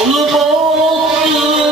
Oh,